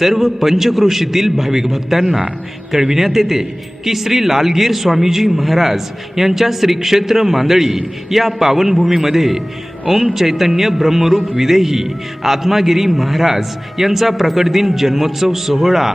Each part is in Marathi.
सर्व पंचक्रोशीतील भाविक भक्तांना कळविण्यात येते की श्री लालगीर स्वामीजी महाराज यांच्या श्रीक्षेत्र मांदळी या पावनभूमीमध्ये ओम चैतन्य ब्रह्मरूप विदेही आत्मागिरी महाराज यांचा प्रकट दिन जन्मोत्सव सोहळा.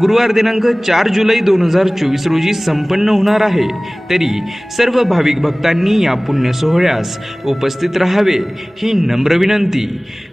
गुरुवार दिनांक चार जुलै दोन हजार चोवीस रोजी संपन्न होणार आहे. तरी सर्व भाविक भक्तांनी या पुण्य सोहळ्यास उपस्थित राहावे ही नम्र विनंती.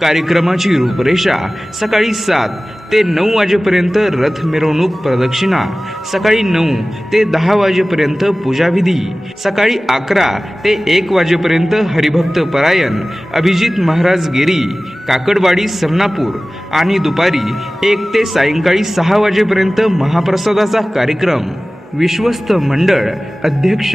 कार्यक्रमाची रूपरेषा सकाळी सात ते नऊ वाजेपर्यंत रथ मिरवणूक प्रदक्षिणा सकाळी नऊ ते दहा वाजेपर्यंत पूजाविधी सकाळी अकरा ते एक वाजेपर्यंत हरिभक्त परायण अभिजित महाराज गिरी काकडवाडी समनापूर आणि दुपारी एक ते सायंकाळी सहा वाजेपर्यंत महाप्रसादाचा कार्यक्रम. विश्वस्त मंडळ अध्यक्ष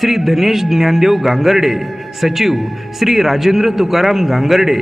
श्री धनेश ज्ञानदेव गांगर्डे सचिव श्री राजेंद्र तुकाराम गांगर्डे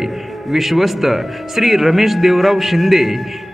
विश्वस्त श्री रमेश देवराव शिंदे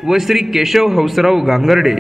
व श्री केशव हौसराव गांगर्डे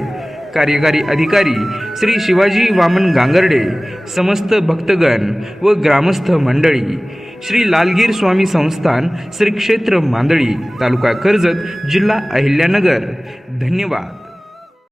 कार्यकारी अधिकारी श्री शिवाजी वामन गांगर्डे समस्त भक्तगण व ग्रामस्थ मंडळी. श्री लालगीर स्वामी संस्थान श्री क्षेत्र मांदळी तालुका कर्जत जिल्हा अहिल्यानगर. धन्यवाद.